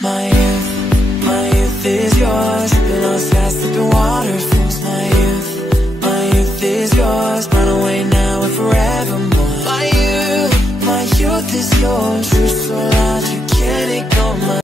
My youth, my youth is yours. Been lost fast the water flows My youth, my youth is yours. Run away now and forevermore. My youth, my youth is yours.